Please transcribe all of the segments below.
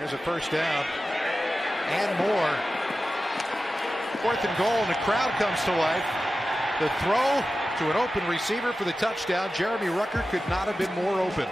There's a first down and more. Fourth and goal, and the crowd comes to life. The throw to an open receiver for the touchdown. Jeremy Ruckert could not have been more open.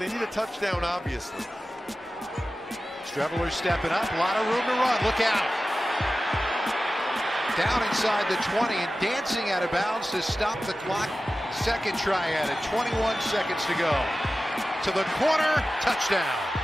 They need a touchdown, obviously. Streveler stepping up, a lot of room to run. Look out. Down inside the 20 and dancing out of bounds to stop the clock. Second try at it, 21 seconds to go. To the corner, touchdown.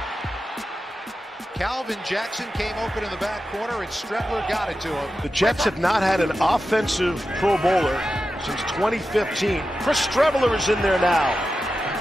Calvin Jackson came open in the back corner and Streveler got it to him. The Jets have not had an offensive Pro Bowler since 2015. Chris Streveler is in there now.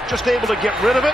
Just able to get rid of it.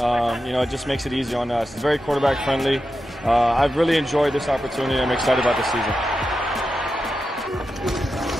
Um, you know, it just makes it easy on us. It's very quarterback friendly. Uh, I've really enjoyed this opportunity. I'm excited about the season.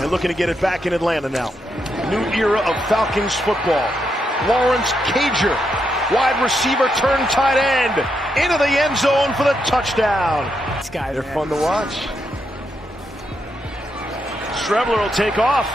And looking to get it back in Atlanta now. New era of Falcons football. Lawrence Cager, wide receiver turned tight end, into the end zone for the touchdown. These guys, They're fun to watch. Streveler will take off.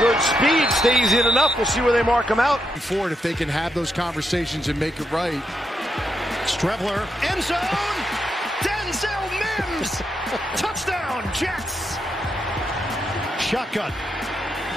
Good speed, stays in enough. We'll see where they mark him out. Forward if they can have those conversations and make it right. Streveler, end zone, Denzel Mims, touchdown, Jets. Shotgun,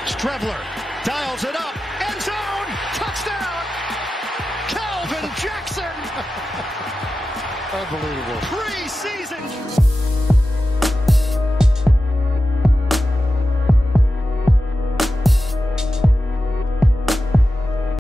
Streveler dials it up, Jackson. Unbelievable. Preseason.